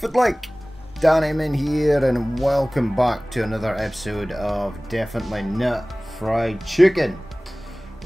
Footlik, Danny Min here and welcome back to another episode of Definitely Not Fried Chicken.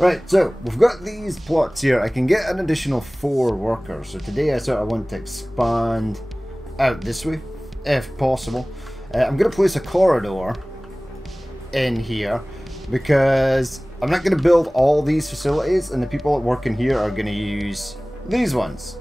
Right, so we've got these plots here. I can get an additional four workers. So today I sort of want to expand out this way, if possible. Uh, I'm going to place a corridor in here because I'm not going to build all these facilities and the people that work in here are going to use these ones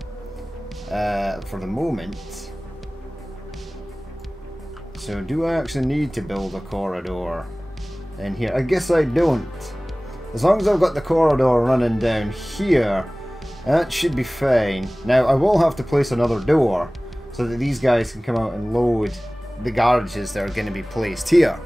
uh, for the moment. So do I actually need to build a corridor in here? I guess I don't. As long as I've got the corridor running down here, that should be fine. Now I will have to place another door so that these guys can come out and load the garages that are going to be placed here.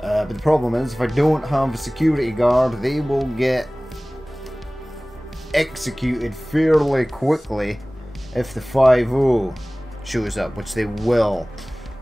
Uh, but the problem is, if I don't have a security guard, they will get executed fairly quickly if the 5-0 shows up, which they will.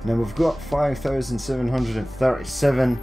Now we've got 5,737.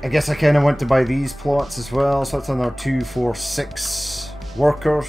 I guess I kind of want to buy these plots as well, so that's another 2, 4, 6 workers.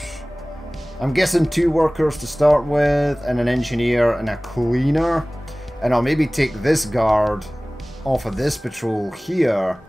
I'm guessing two workers to start with, and an engineer and a cleaner. And I'll maybe take this guard off of this patrol here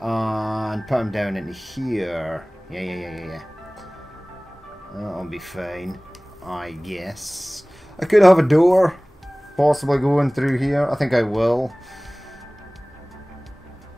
and put him down in here. Yeah, yeah, yeah, yeah, yeah. That'll be fine, I guess. I could have a door possibly going through here. I think I will.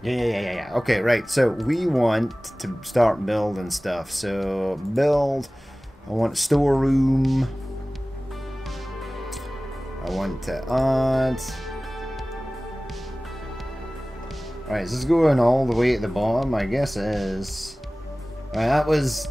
Yeah, yeah, yeah, yeah. Okay, right. So we want to start building stuff. So build. I want a storeroom. I want to add. Alright, is this going all the way at the bottom? I guess it is. Alright, that was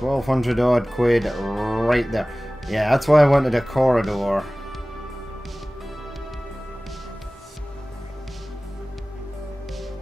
1200 odd quid right there. Yeah, that's why I wanted a corridor.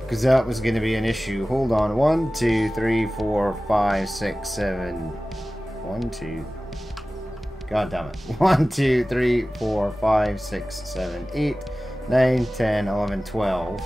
Because that was going to be an issue. Hold on. One, two, three, four, five, six, seven. One, two. God damn it. One, two, three, four, five, six, seven, eight, nine, ten, eleven, twelve.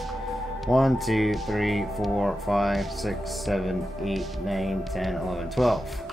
One, two, three, four, five, six, seven, eight, nine, ten, eleven, twelve.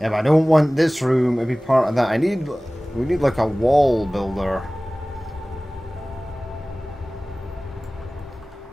Yeah, but I don't want this room to be part of that. I need... We need like a wall builder.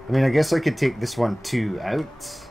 I mean, I guess I could take this one too out.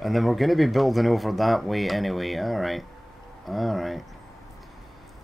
And then we're going to be building over that way anyway. Alright. Alright.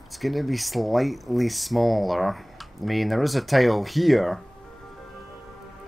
It's going to be slightly smaller. I mean, there is a tile here.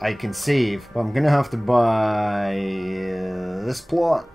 I can save, but I'm going to have to buy uh, this plot.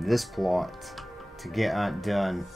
This plot to get that done.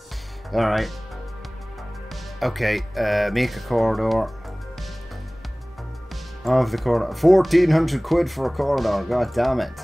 Alright. Okay, uh, make a corridor. Of the corridor. 1400 quid for a corridor. God damn it.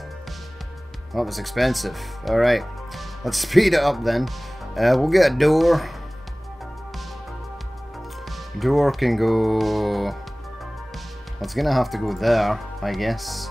That was expensive. Alright. Let's speed it up then. Uh, we'll get a door. Door can go... It's gonna have to go there, I guess.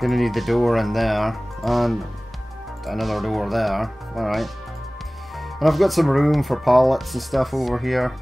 Gonna need the door in there. And another door there. Alright. And I've got some room for pallets and stuff over here.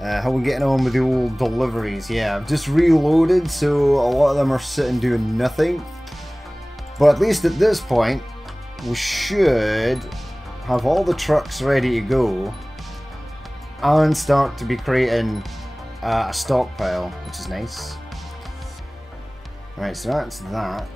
Uh, how we getting on with the old deliveries? Yeah, I've just reloaded, so a lot of them are sitting doing nothing. But at least at this point, we should have all the trucks ready to go and start to be creating uh, a stockpile, which is nice. Right, so that's that.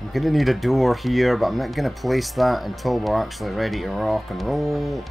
I'm going to need a door here, but I'm not going to place that until we're actually ready to rock and roll.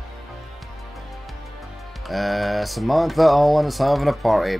Uh, Samantha Allen is having a party.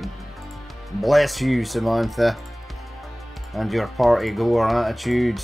Bless you, Samantha. And your party goer attitude.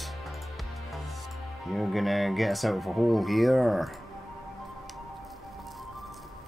You're gonna get us out of a hole here.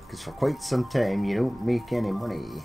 Because for quite some time you don't make any money.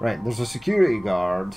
Right, there's a security guard.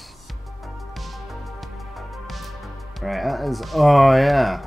Right, that is... Oh, yeah.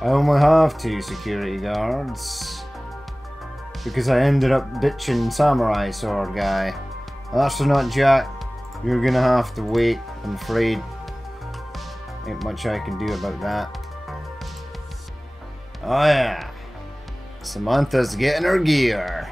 I only have two security guards because I ended up bitching Samurai Sword guy. That's not Jack. You're gonna have to wait, I'm afraid. Ain't much I can do about that. Oh yeah. Samantha's getting her gear.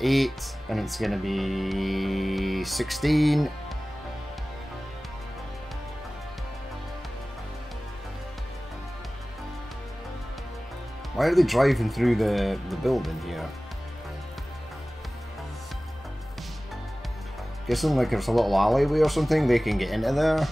8, and it's gonna be 16. Why are they driving through the, the building here? Guessing like there's a little alleyway or something they can get into there.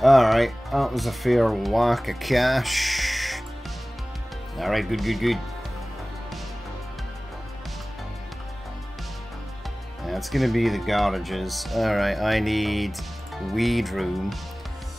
Alright, that was a fair whack of cash. Alright, good, good, good. That's gonna be the garages. Alright, I need weed room.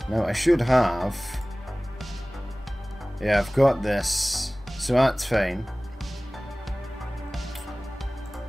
Now I should have... Yeah, I've got this. So that's fine.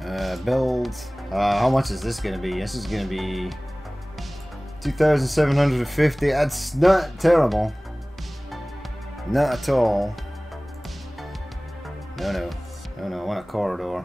Uh, build. Uh, how much is this gonna be? This is gonna be 2,750. That's not terrible. Not at all. No, no. No, no. I want a corridor.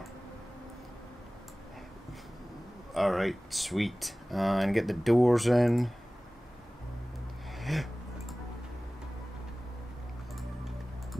Alright, sweet. Uh, and get the doors in.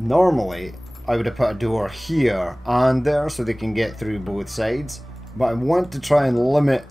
Normally, I would have put a door here and there so they can get through both sides. But I want to try and limit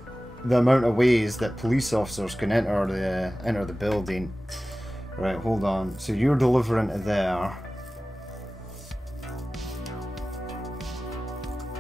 the amount of ways that police officers can enter the enter the building. Right, hold on. So you're delivering to there.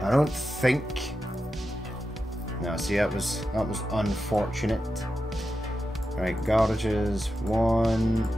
I don't think Now, see that was that was unfortunate. Right, garages. One,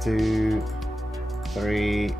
two, three.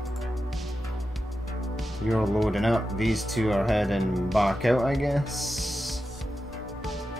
You're loading up. These two are heading back out, I guess.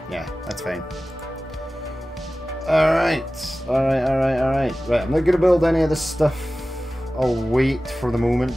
Yeah, that's fine. Alright, alright, alright, alright. Right, I'm not gonna build any of this stuff. I'll wait for the moment.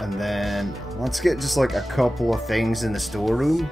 And then let's get just like a couple of things in the storeroom.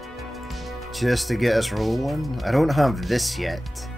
Just to get us rolling. I don't have this yet.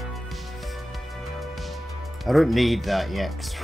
I don't need that yet.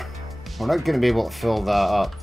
we're not going to be able to fill that up.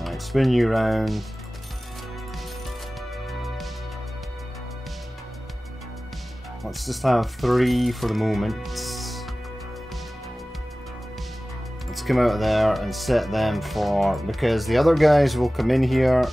Alright, spin you around. Let's just have three for the moment. Let's come out of there and set them for because the other guys will come in here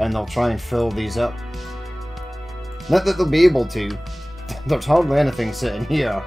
and they'll try and fill these up. Not that they'll be able to. There's hardly anything sitting here.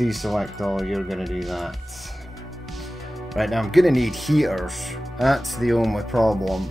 Deselect all, you're gonna do that. Right now I'm gonna need heaters. That's the only problem.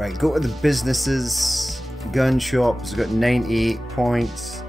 Right, go to the businesses. Gun shop has got 98 points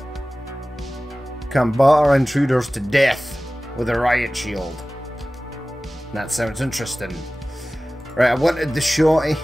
can batter intruders to death with a riot shield. That sounds interesting. Right, I wanted the shorty.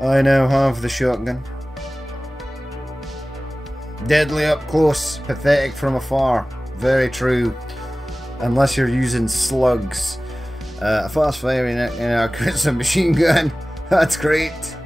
I now have the shotgun. Deadly up close, pathetic from afar. Very true. Unless you're using slugs. Uh, a fast firing inaccurate machine gun. That's great.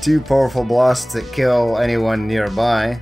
Two powerful blasts that kill anyone nearby.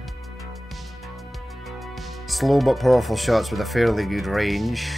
Slow but powerful shots with a fairly good range.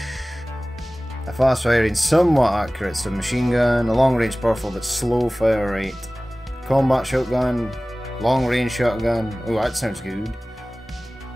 A fast firing, somewhat accurate submachine gun. A long range powerful but slow fire rate. Combat shotgun. Long range shotgun. Oh, that sounds good.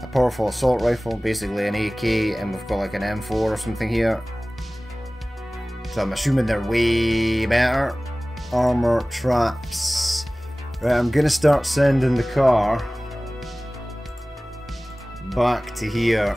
A powerful assault rifle, basically an AK, and we've got like an M4 or something here. So I'm assuming they're way better. Armor, traps. Right, I'm gonna start sending the car back to here.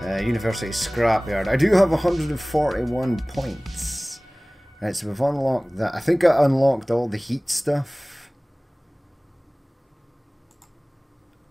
Uh, University Scrapyard. I do have 141 points. Right, so we've unlocked that. I think I unlocked all the heat stuff.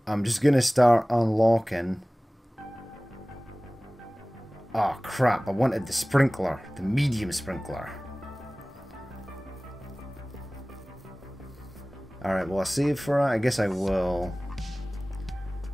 I'm just going to start unlocking. Oh crap, I wanted the sprinkler. The medium sprinkler. Alright, will I save for it? I guess I will.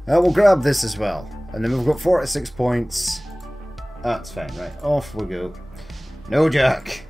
Uh, we'll grab this as well. And then we've got 46 points. That's fine, right. Off we go. No, Jack.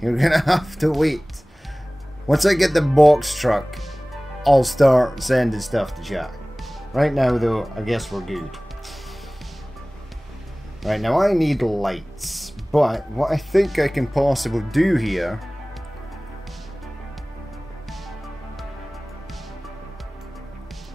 You're gonna have to wait. Once I get the box truck, I'll start sending stuff to Jack. Right now, though, I guess we're good. Right, now I need lights. But what I think I can possibly do here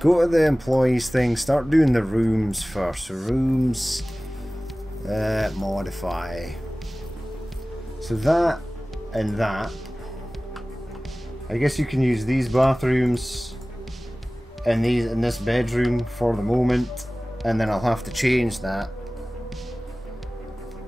Go to the employees thing, start doing the rooms first. Rooms, uh, modify. So that and that. I guess you can use these bathrooms and these in this bedroom for the moment, and then I'll have to change that.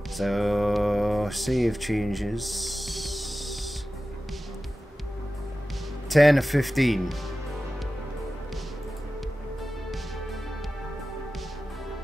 So save changes. 10 of 15.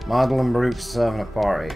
Madeline Brooks is having a party.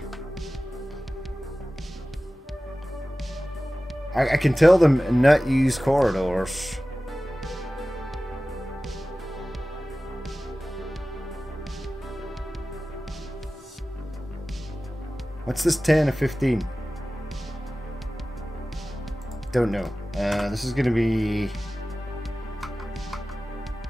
I, I can tell them not use corridors. What's this 10 or 15? Don't know. Uh, this is going to be...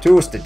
Toasted.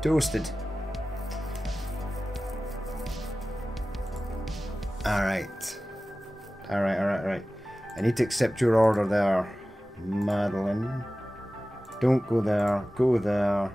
Toasted. Alright. Alright, alright, alright. I need to accept your order there, Madeline. Don't go there. Go there.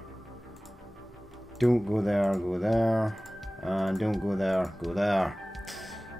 Don't go there. Go there. And don't go there. Go there.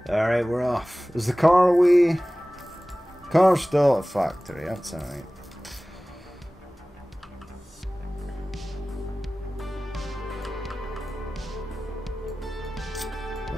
Alright, we're off. Is the car away? Car's still at factory. That's alright.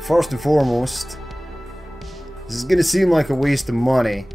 First and foremost, this is going to seem like a waste of money,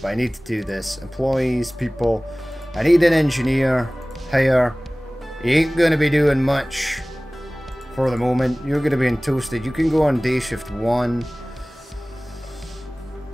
but I need to do this. Employees, people, I need an engineer, hire. You ain't going to be doing much for the moment. You're going to be in toasted. You can go on day shift one.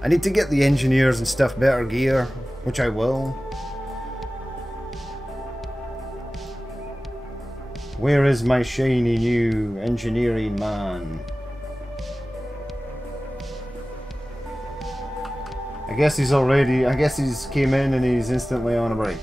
I need to get the engineers and stuff better gear, which I will. Where is my shiny new engineering man? I guess he's already, I guess he's came in and he's instantly on a break.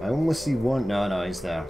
I only see one, no, no, he's there.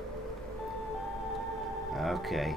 Okay.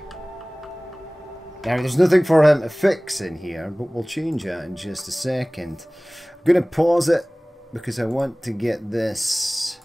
Now, there's nothing for him to fix in here, but we'll change that in just a second. I'm going to pause it because I want to get this,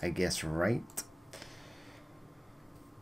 I guess, right.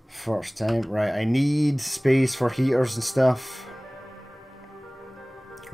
First time. Right, I need space for heaters and stuff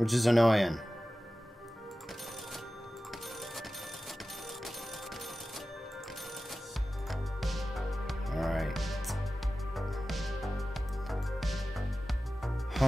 which is annoying.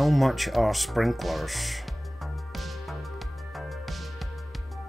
How much are sprinklers?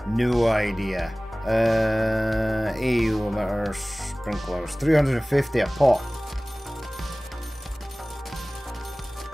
No idea. Uh, AU sprinklers. 350 a pop.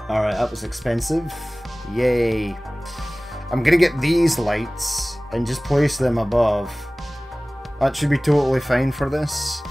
Alright, that was expensive. Yay. I'm gonna get these lights and just place them above. That should be totally fine for this.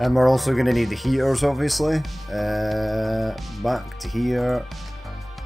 And we're also gonna need the heaters, obviously. Uh, back to here.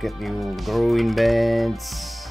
Get the old growing beds.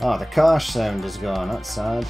Ah, oh, the cash sound is gone. That's sad.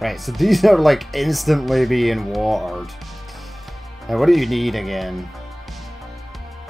Right, so these are like instantly being watered. Now, what do you need again?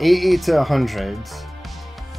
80 to 100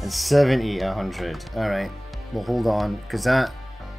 and 70 to 100. Alright, well hold on, because that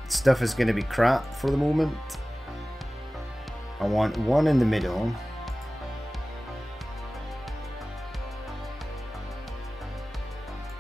stuff is going to be crap for the moment. I want one in the middle.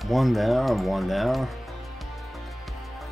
One there and one there.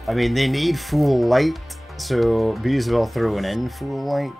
I mean, they need full light, so be as well throwing in full light.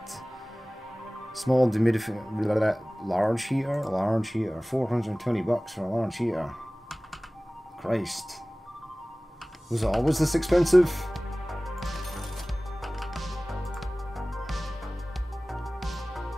Small dehumidifier, large heater, large heater, 420 bucks for a large heater. Christ. Was it always this expensive?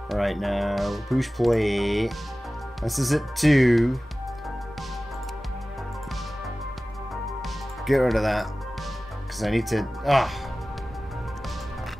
Alright now, push play. This is it two. Get rid of that. Because I need to... Ah!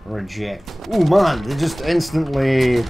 Reject. Oh man, they just instantly...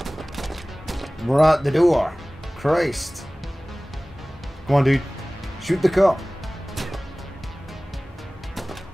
We're at the door. Christ. Come on, dude. Shoot the cop.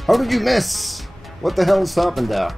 How did you miss? What the hell's happened there?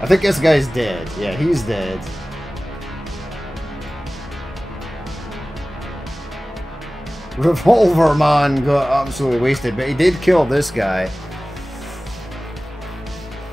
I think this guy's dead. Yeah, he's dead. Revolverman got absolutely wasted, but he did kill this guy.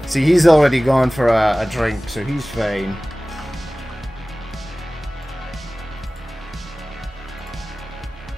See, he's already gone for a, a drink, so he's fine.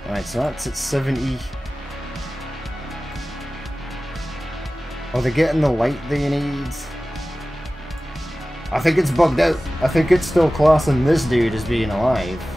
Alright, so that's at 70. Are they getting the light they need? I think it's bugged out. I think it's still classing this dude as being alive.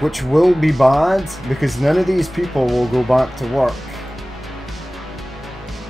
Which will be bad, because none of these people will go back to work.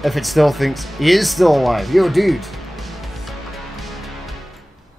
If it still thinks he is still alive. Yo, dude!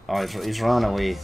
Oh, he's, he's run away.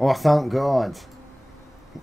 Oh, thank God.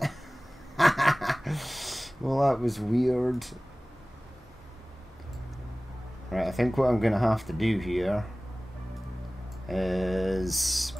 well, that was weird. Right, I think what I'm going to have to do here is...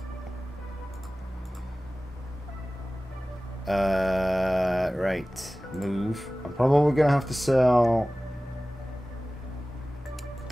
Uh, right, move. I'm probably to have to sell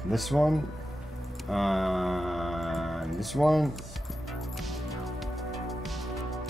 this one and this one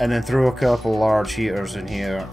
and then throw a couple large heaters in here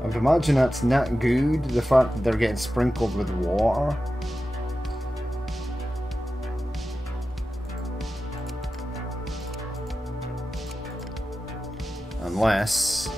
I would imagine that's not good, the fact that they're getting sprinkled with water. Unless...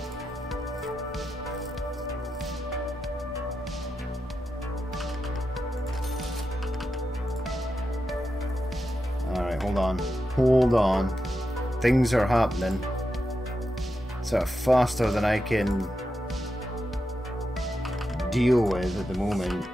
Alright, hold on. Hold on. Things are happening. Sort of faster than I can deal with at the moment.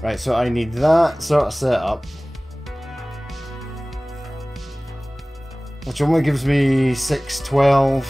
Right, so I need that sort of setup. Which only gives me 612.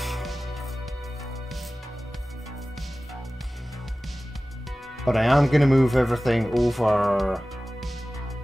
But I am going to move everything over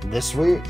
this way.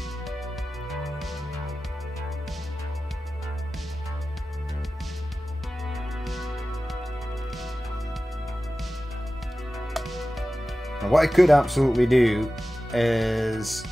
Now what I could absolutely do is...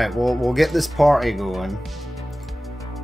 Right, well, we'll get this party going.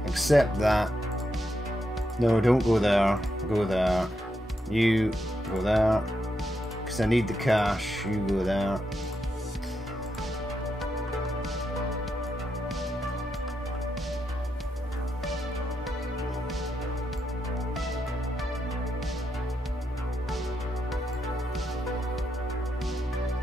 Accept that. No, don't go there. Go there. You go there. Because I need the cash. You go there.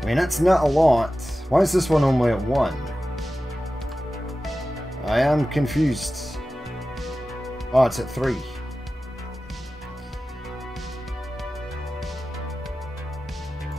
I mean, that's not a lot. Why is this one only at 1? I am confused. Oh, it's at 3.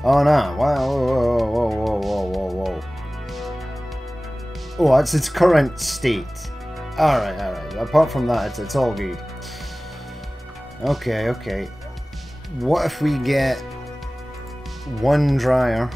Oh no, wow, whoa, whoa, whoa, whoa, whoa, whoa. Oh, that's its current state. Alright, alright. Apart from that, it's, it's all good. Okay, okay. What if we get one dryer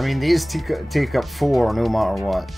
I mean, these take, take up four no matter what.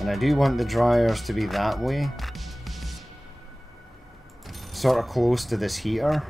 And I do want the dryers to be that way. Sort of close to this heater.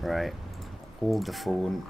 Right. Hold the phone.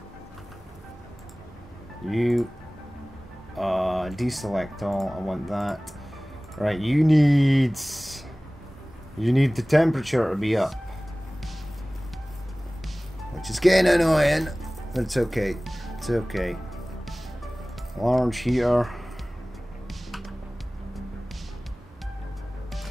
You uh, deselect all. I want that. Right, you need... You need the temperature to be up. Which is getting annoying. But it's okay. It's okay. Large heater.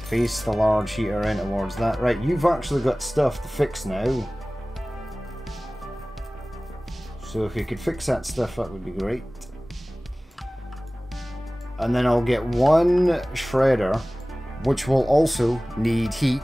Face the large heater in towards that. Right, you've actually got stuff to fix now. So if you could fix that stuff, that would be great. And then I'll get one shredder, which will also need heat.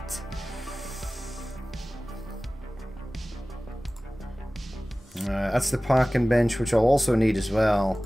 Uh, that's the packing bench, which I'll also need as well.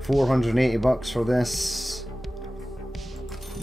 480 bucks for this.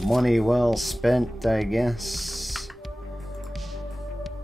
Money well spent, I guess.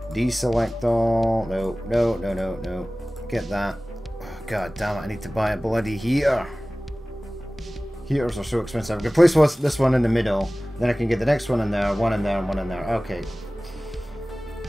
Deselect all. No, no, no, no, no. Get that. God damn it, I need to buy a bloody heater. Heaters are so expensive. I can place this one in the middle, then I can get the next one in there, one in there, and one in there. Okay.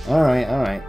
Alright, alright.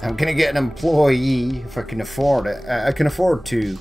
I'm gonna get an employee if I can afford it. I, I can afford two.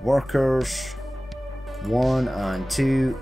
Workers, one and two.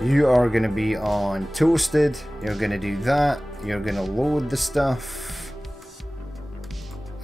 You are gonna be on toasted. You're gonna do that. You're gonna load the stuff.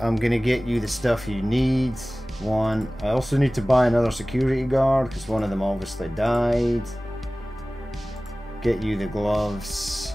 I'm gonna get you the stuff you need. One. I also need to buy another security guard because one of them obviously died. Get you the gloves.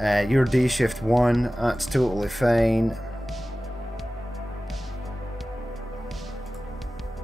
Uh, your day shift one, that's totally fine.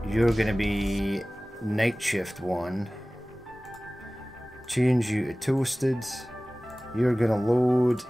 You're gonna be night shift one. Change you to toasted. You're gonna load.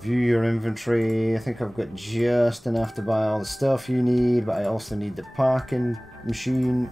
View your inventory. I think I've got just enough to buy all the stuff you need, but I also need the packing machine.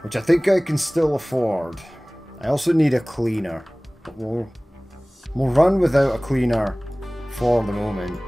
Which I think I can still afford. I also need a cleaner. but We'll, we'll run without a cleaner for the moment.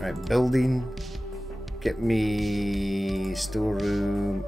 Right, building. Get me storeroom.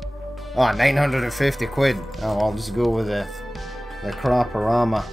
Ah, oh, 950 quid. Oh, I'll just go with the, the Craporama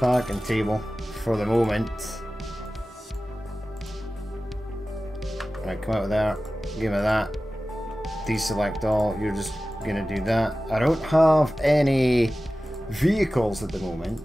packing table for the moment. Right, come out with that. Give me that deselect all, you're just gonna do that. I don't have any vehicles at the moment.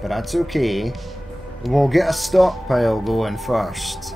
But that's okay. We'll get a stockpile going first.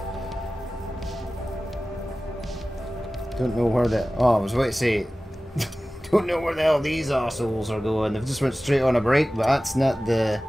Don't know where the... Oh, I was about to say... don't know where the hell these assholes are going. They've just went straight on a break, but that's not the...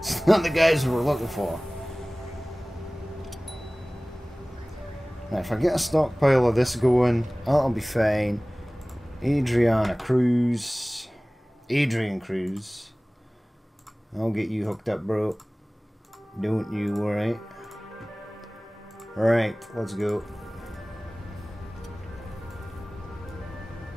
It's not the guys we're looking for. Now, if I get a stockpile of this going, that'll be fine. Adriana Cruz. Adrian Cruz. I'll get you hooked up, bro. Don't you worry. Alright, let's go.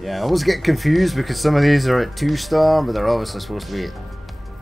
Yeah, I always get confused because some of these are at 2 star, but they're obviously supposed to be at...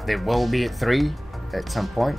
They will be at 3 at some point.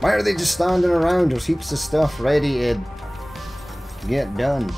Why are they just standing around? There's heaps of stuff ready to get done.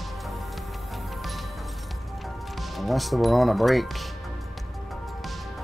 Unless they were on a break.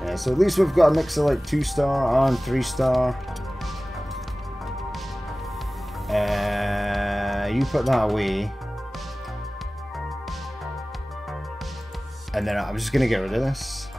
Yeah, so at least we've got a mix of like 2 star and 3 star. Uh, you put that away. And then I'm just going to get rid of this.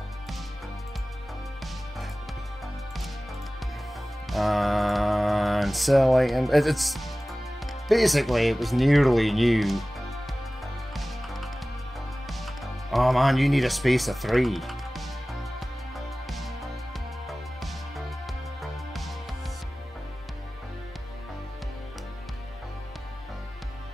and sell item. It's basically it was nearly new. Oh man, you need a space of three.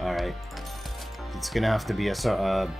Alright. It's gonna have to be a sort of...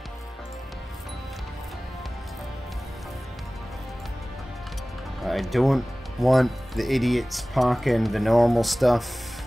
don't want the idiots parking the normal stuff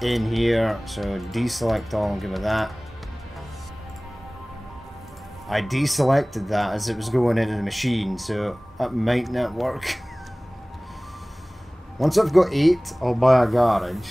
in here. So deselect all and give it that. I deselected that as it was going into the machine, so that might not work. Once I've got eight, I'll buy a garage.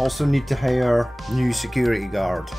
Also need to hire new security guard.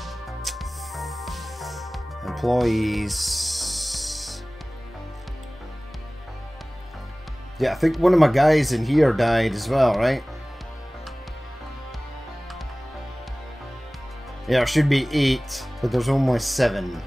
Employees. Yeah, I think one of my guys in here died as well, right? Yeah, there should be eight, but there's only seven.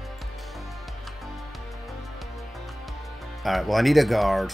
Alright, well I need a guard.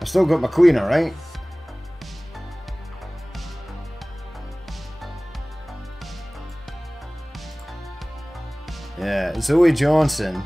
I've still got my cleaner, right? Zoe Johnson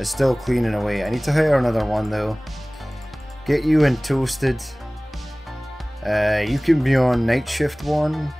is still cleaning away. I need to hire another one though. Get you in toasted. Uh, you can be on night shift one.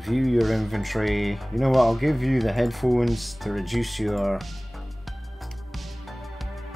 View your inventory. You know what? I'll give you the headphones to reduce your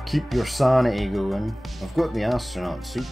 keep your sanity going. I've got the astronaut suit.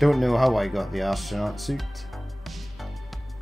Don't know how I got the astronaut suit.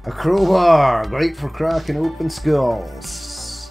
A crowbar, great for cracking open skulls.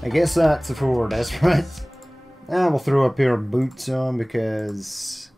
I guess that's a four desperate. And ah, we'll throw a pair of boots on because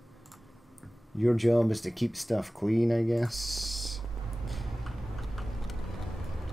your job is to keep stuff clean, I guess.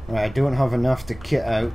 Right, I don't have enough to kit out.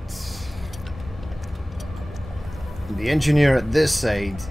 The engineer at this side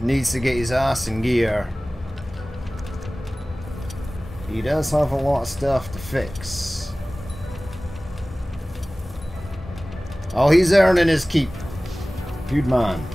needs to get his ass in gear. He does have a lot of stuff to fix. Oh, he's earning his keep. Good man.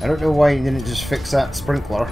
I don't know why you didn't just fix that sprinkler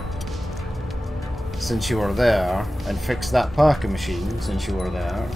since you were there and fix that packing machine since you were there.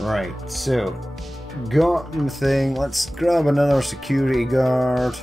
Right, so got the thing. Let's grab another security guard.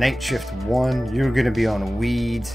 Night shift one, you're going to be on a weed.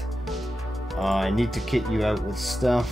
Uh, I need to kit you out with stuff.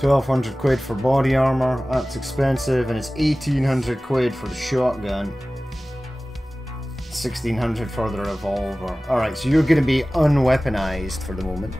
1200 quid for body armor, that's expensive, and it's 1800 quid for the shotgun. 1600 for the revolver. Alright, so you're going to be unweaponized for the moment.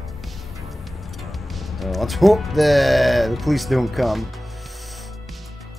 So let's hope the, the police don't come.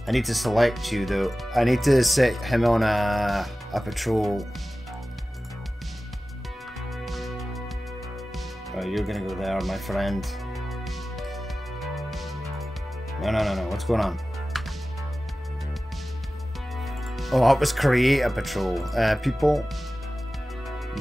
I need to select you though. I need to set him on a, a patrol. Oh, you're gonna go there, my friend. No, no, no, no. What's going on? Oh, that was create a patrol. Uh, people,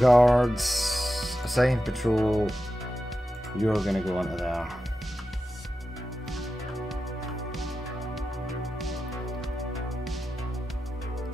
guards, assign patrol. You're gonna go into there.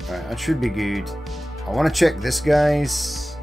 Right, that should be good. I want to check this guy's.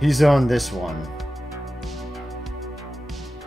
He's on this one.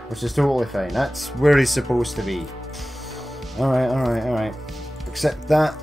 Which is totally fine. That's where he's supposed to be. Alright, alright, alright. Accept that.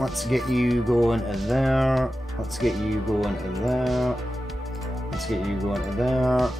Let's get you going to there. Let's get you going to there. Let's get you going to there.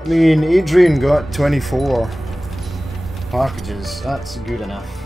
I mean, Adrian got 24 packages. That's good enough.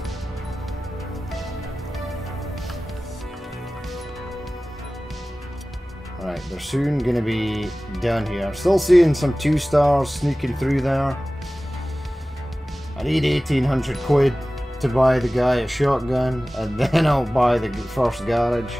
They're soon going to be down here. Still seeing some two stars sneaking through there. I need 1800 quid to buy the guy a shotgun, and then I'll buy the first garage.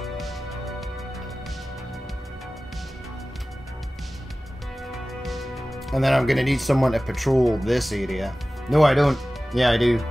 And then I'm going to need someone to patrol this area. No, I don't. Yeah, I do.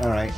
Alright.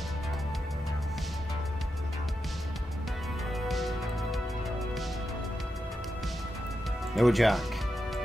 No, Jack.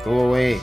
Go away.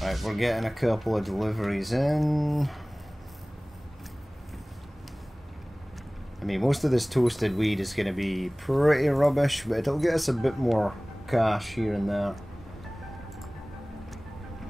Right, we're getting a couple of deliveries in. I mean, most of this toasted weed is going to be pretty rubbish, but it'll get us a bit more cash here and there.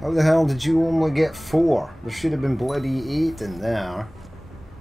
How the hell did you only get four? There should have been bloody eight in there.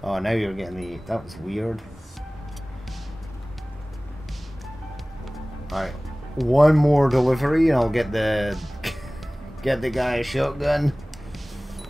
Oh, now you're getting the eight. That was weird. Alright. One more delivery and I'll get the get the guy a shotgun.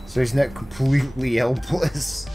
So he's not completely helpless.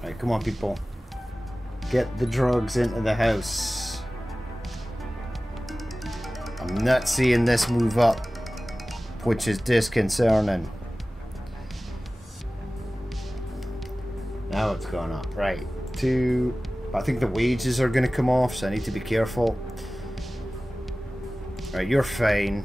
Alright, come on people. Get the drugs into the house. I'm not seeing this move up, which is disconcerting. Now it's gone up. Right. Two. I think the wages are going to come off, so I need to be careful. Right, you're fine.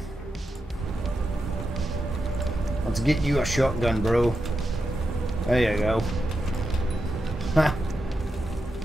Let's get you a shotgun, bro. There you go. Ha!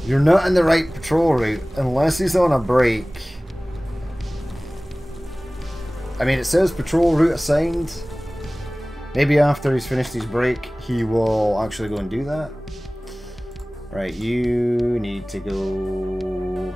You're not in the right patrol route unless he's on a break. I mean, it says patrol route assigned. Maybe after he's finished his break, he will actually go and do that. Right, you need to go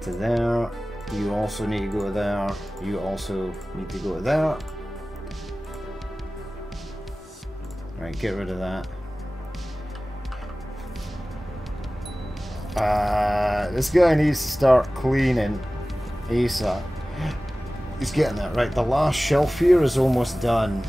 to there. You also need to go there. You also need to go there. Right, get rid of that. Uh, this guy needs to start cleaning ASAP. He's getting that right. The last shelf here is almost done.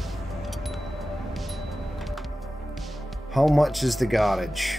How much is the garage?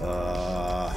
Uh,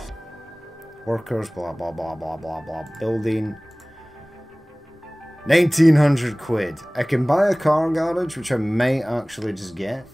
workers, blah, blah, blah, blah, blah, blah. Building. 1900 quid. I can buy a car garage, which I may actually just get.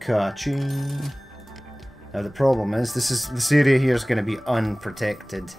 Kaching. Now the problem is, this is this area here is going to be unprotected.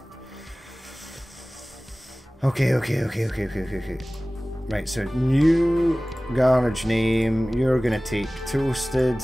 Okay, okay, okay, okay, okay, okay, okay. Right, so new garage name. You're going to take Toasted.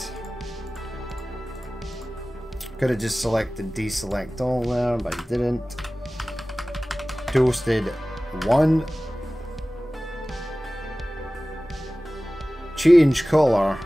Could have just selected deselect all there, but I didn't. Toasted 1. Change color.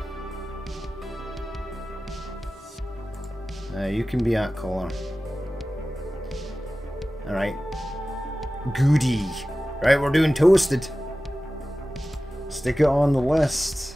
Uh, you can be at color. Alright. Goody. Right, we're doing toasted. Stick it on the list.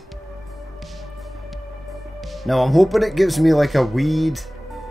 Now I'm hoping it gives me like a weed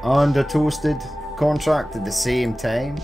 and a toasted contract at the same time.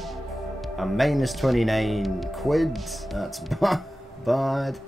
A minus 29 quid. That's bad.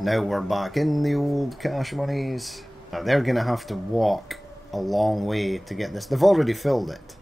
Now we're back in the old cash monies. Now they're going to have to walk a long way to get this. They've already filled it.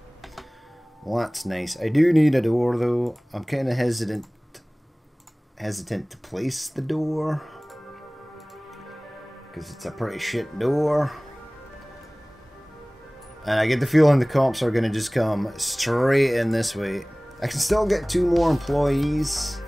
Well, that's nice. I do need a door, though. I'm kind of hesitant hesitant to place the door. Because it's a pretty shit door. And I get the feeling the cops are going to just come straight in this way. I can still get two more employees.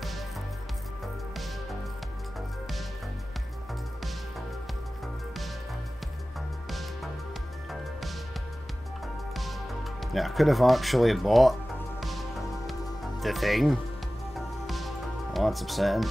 Could have actually bought the thing. Well, that's upsetting.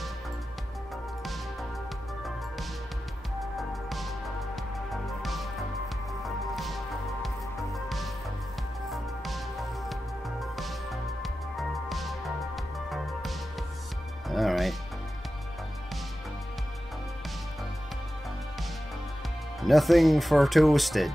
Alright. Nothing for toasted.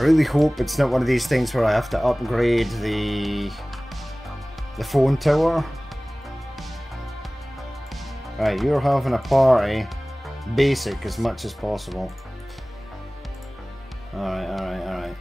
I really hope it's not one of these things where I have to upgrade the the phone tower. Right, you're having a party. Basic as much as possible. Alright, alright, alright.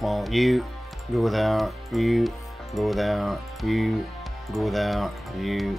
Well, you go there, you go there, you go there, you...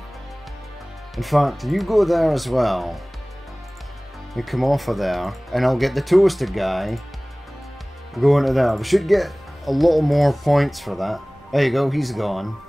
In fact, you go there as well. You come off of there, and I'll get the toasted guy going to there. We should get a little more points for that. There you go, he's gone.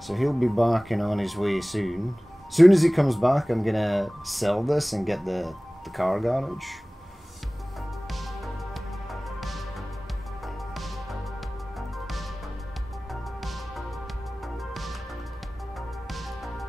So he'll be back and on his way soon. As soon as he comes back, I'm gonna sell this and get the, the car garage.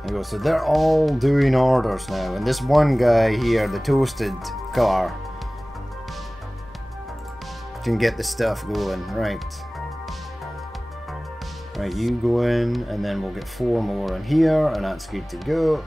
There you go, so they're all doing orders now, and this one guy here, the toasted car, can get the stuff going. Right. Right, you go in, and then we'll get four more in here, and that's good to go.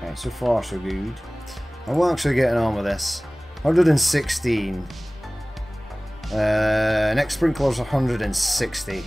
Right, so far so good. I'm actually getting on with this. 116. Uh, next sprinkler's 160.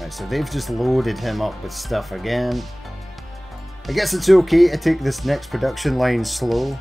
Right, so they've just loaded him up with stuff again. I guess it's okay to take this next production line slow.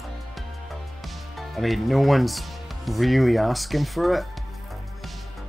I mean, no one's really asking for it.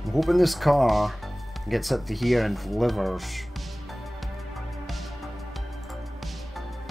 I'm hoping this car gets up to here and delivers.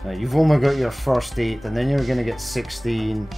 Now, you've only got your first 8, and then you're going to get 16.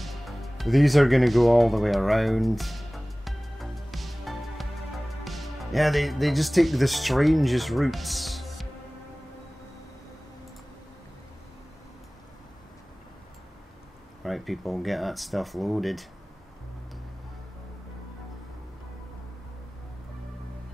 These are going to go all the way around. Yeah, they, they just take the strangest routes. Right, people, get that stuff loaded.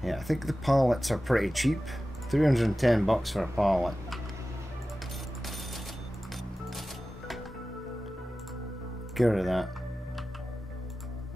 Yeah, I think the pallets are pretty cheap. 310 bucks for a pallet. Get rid of that.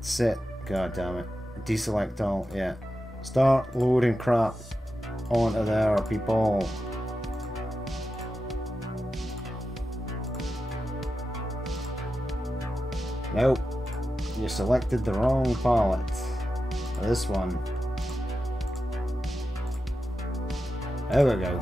Sit. God damn it. Deselect all. Yeah. Start loading crap onto there, people. Nope. You selected the wrong pallet. This one. There we go.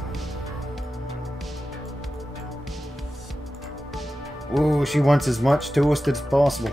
Ooh, she wants as much toasted as possible.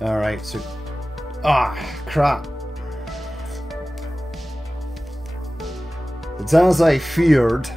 Alright, so... Ah, crap. It's as I feared.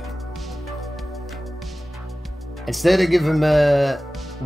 Instead of giving me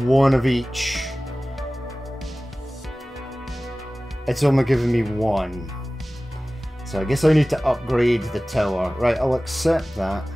one of each, it's only giving me one. So I guess I need to upgrade the tower. Right, I'll accept that.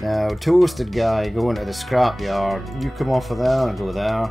Now, toasted guy going to the scrapyard. You come off of there and go there.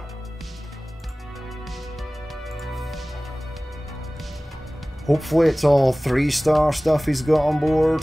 Hopefully it's all three star stuff he's got on board.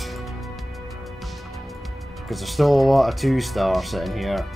Because there's still a lot of two star sitting here.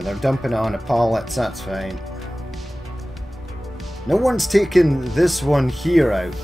They're dumping on the pallets, that's fine. No one's taken this one here out,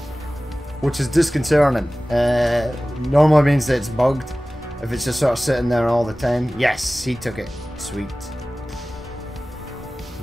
which is disconcerting. Uh, normally means that it's bugged. If it's just sort of sitting there all the time. Yes, he took it. Sweet.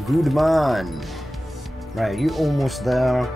Good man. Right, you almost there?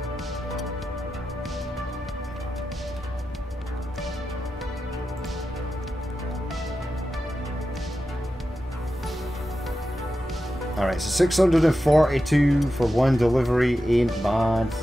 642 for one delivery ain't bad.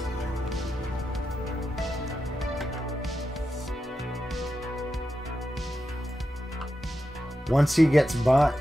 Once he gets back...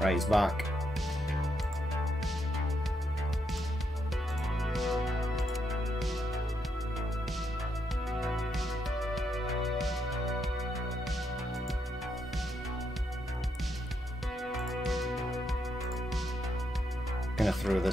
Right, he's back.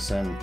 This in.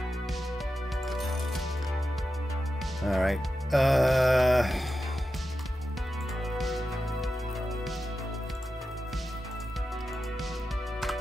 Alright. Uh...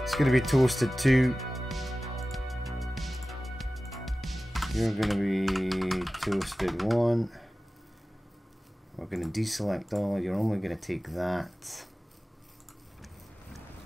It's going to be toasted too. You're going to be toasted one. We're going to deselect all. You're only going to take that.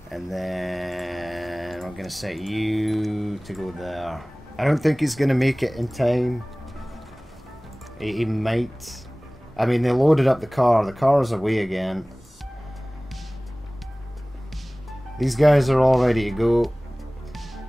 And then we're going to set you to go there. I don't think he's going to make it in time. He, he might. I mean, they loaded up the car. The car is away again. These guys are all ready to go.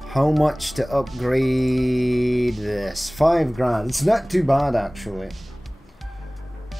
How much to upgrade this? Five grand. It's not too bad, actually.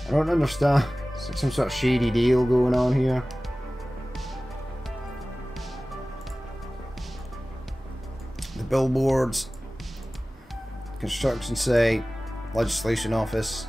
I don't understand. It's like some sort of shady deal going on here. The billboards Construction say legislation office.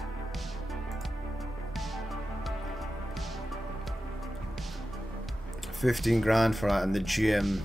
Fifteen grand for that in the gym.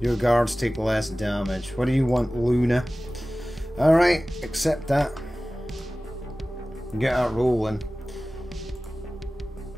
Your guards take less damage. What do you want, Luna? Alright, accept that. Get out rolling.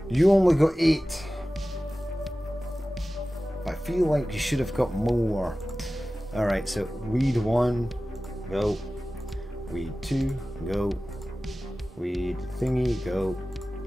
You only got eight. I feel like you should have got more. Alright, so weed one, go. Weed 2, go. Weed thingy, go.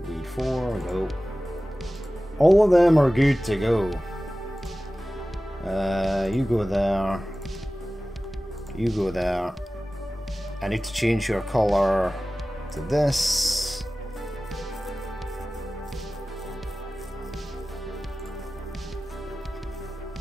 Weed 4, go. All of them are good to go. Uh, you go there. You go there. I need to change your color to this.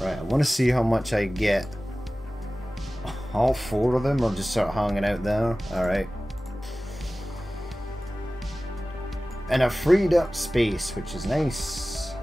Right, I want to see how much I get all four of them are just sort of hanging out there. Alright. And a freed up space, which is nice.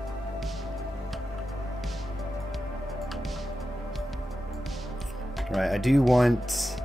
Right, I do want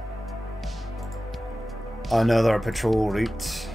another patrol route.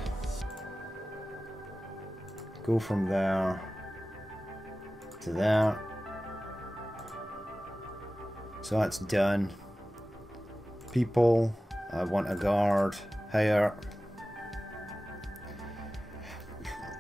Go from there to there. So that's done. People, I want a guard, here. Uh,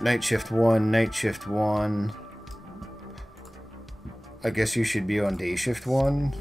night shift one, night shift one. I guess you should be on day shift one.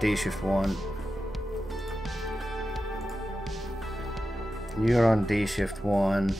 Day shift one. You're on day shift one.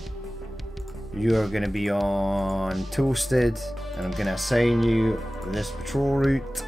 You're to be on toasted, and I'm to assign you this patrol route.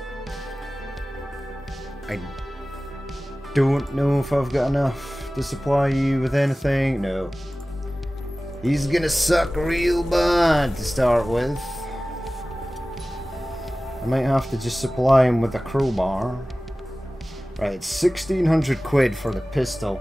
I don't know if I've got enough to supply you with anything. No. He's gonna suck real bad to start with. I might have to just supply him with a crowbar. Right, 1600 quid for the pistol.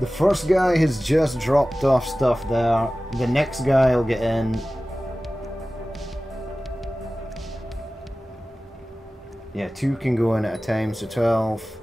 The first guy has just dropped off stuff there. The next guy will get in. Yeah, two can go in at a time, so 12,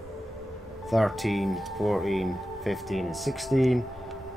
13, 14, 15, and 16.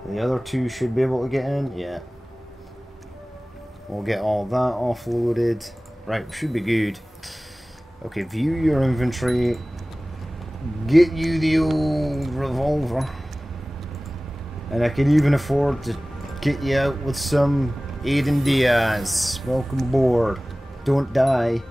The other two should be able to get in, yeah. We'll get all that offloaded. Right, should be good. Okay, view your inventory. Get you the old revolver. And I can even afford to get you out with some Aiden Diaz. Welcome aboard. Don't die.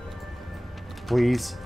Please.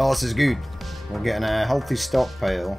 Well, this is good. We're getting a healthy stockpile.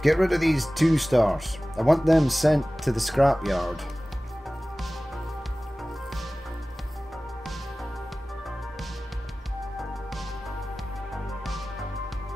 Get rid of these two stars. I want them sent to the scrapyard.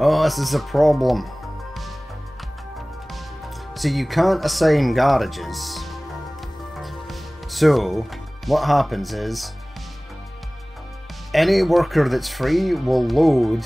Oh, this is a problem. So you can't assign garages. So, what happens is, any worker that's free will load.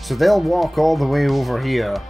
So they'll walk all the way over here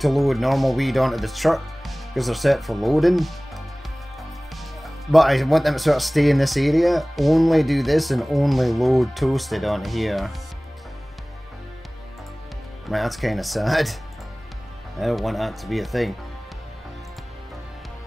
to load normal weed onto the truck because they're set for loading. But I want them to sort of stay in this area, only do this and only load toasted on here. Right, that's kind of sad. I don't want that to be a thing.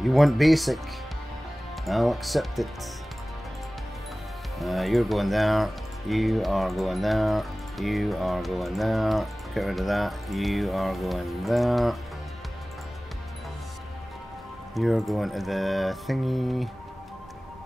You want basic. I'll accept it. Uh, you're going there. You are going there. You are going there. Get rid of that. You are going there. You're going to the thingy.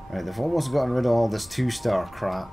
Right, they've almost gotten rid of all this two-star crap.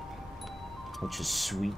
Which is sweet.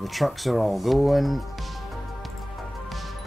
The trucks are all going.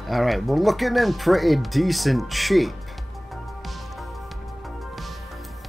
Alright, we're looking in pretty decent shape.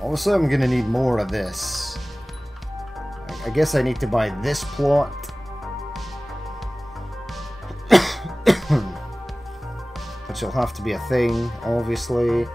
Obviously I'm going to need more of this. I guess I need to buy this plot. Which will have to be a thing, obviously.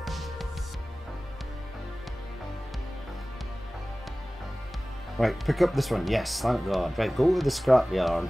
Right, pick up this one. Yes, thank God. Right, go to the scrapyard.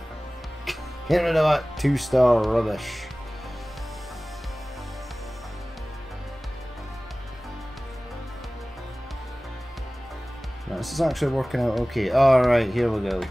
Get rid of that two-star rubbish. This is actually working out okay. Alright, here we go.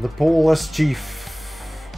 The Police Chief.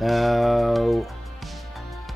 Now,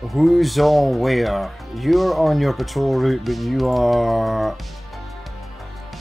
who's on where? You're on your patrol route, but you are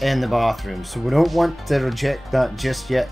in the bathroom. So we don't want to reject that just yet.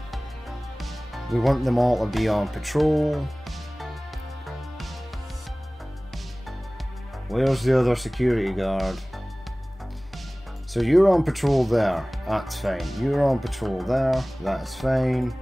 We want them all to be on patrol. Where's the other security guard? So you're on patrol there, that's fine. You're on patrol there, that's fine.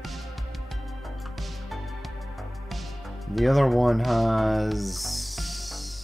The other one has...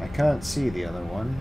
I can't see the other one.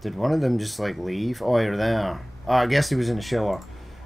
Did one of them just like leave? Oh, you're there. Oh, I guess he was in the shower.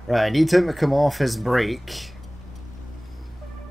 Right, I need him to come off his break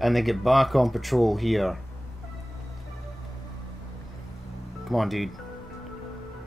and they get back on patrol here. Come on, dude.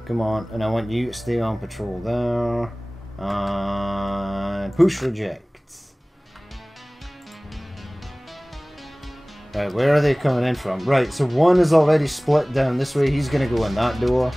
Come on, and I want you to stay on patrol there. And push reject. Right, where are they coming in from? Right, so one is already split down this way. He's going to go in that door.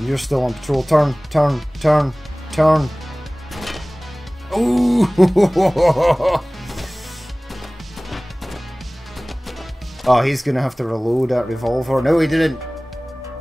You're still on patrol. Turn, turn, turn, turn. Ooh! oh, he's going to have to reload that revolver. No, he didn't.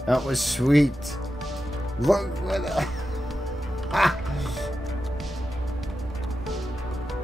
That was sweet. Look what...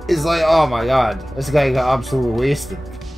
It's like, oh my god, this guy got absolutely wasted.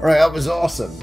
right, that was awesome.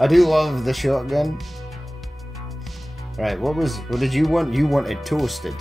I do love the shotgun. Right, what was, what did you want? You wanted toasted.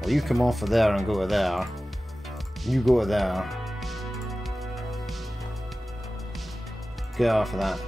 Well, you come off of there and go to there. You go to there. Get off of that.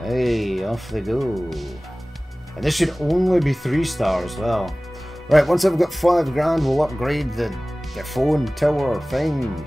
Hey, off they go. And this should only be three stars well. Right, once I've got five grand, we'll upgrade the, the phone tower thing.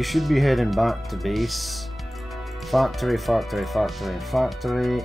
He should be heading back to base. Factory, factory, factory, factory.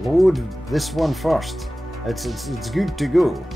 Load this one first. It's, it's, it's good to go.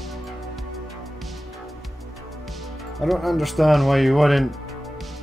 I don't understand why you wouldn't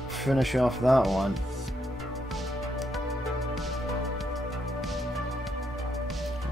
finish off that one.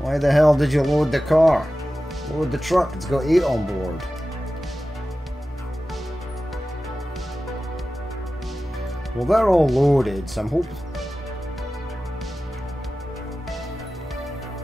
Why the hell did you load the car? Load the truck, it's got 8 on board. Well, they're all loaded, so I'm hoping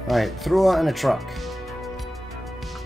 Right, throw it in a truck.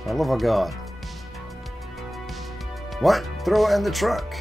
For love of God. What? Throw it in the truck.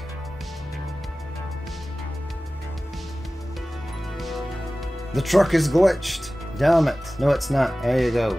The truck is glitched. Damn it. No, it's not. There you go.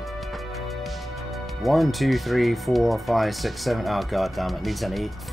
One, two, three, four, five, six, seven. Oh, god damn it. Needs an eighth.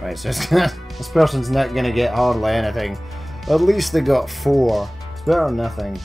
Right, so this person's not to get hardly anything. At least they got four. Better nothing.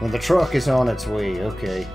And the truck is on its way, okay.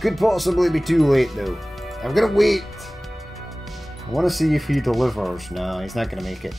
Could possibly be too late though. I'm gonna wait. I want to see if he delivers. No, he's not gonna make it.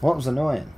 What was annoying?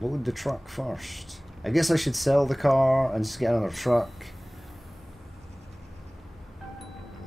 Load the truck first. I guess I should sell the car and just get another truck.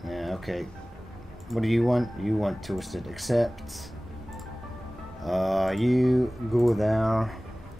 Yeah, okay. What do you want? You want toasted. Accept. Uh, you go there.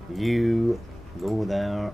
You go there.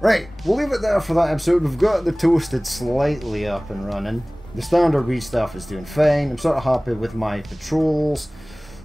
Right, we'll leave it there for that episode. We've got the toasted slightly up and running. The standard wee stuff is doing fine. I'm sort of happy with my patrols.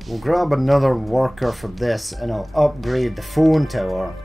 We'll grab another worker for this and I'll upgrade the phone tower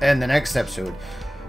in the next episode.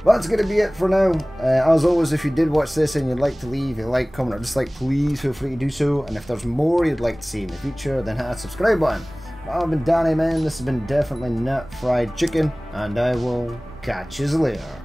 That's going to be it for now. Uh, as always, if you did watch this and you'd like to leave a like, comment, or dislike, please feel free to do so. And if there's more you'd like to see in the future, then hit that subscribe button. I've been Danny Min, this has been Definitely Not Fried Chicken, and I will catch you later.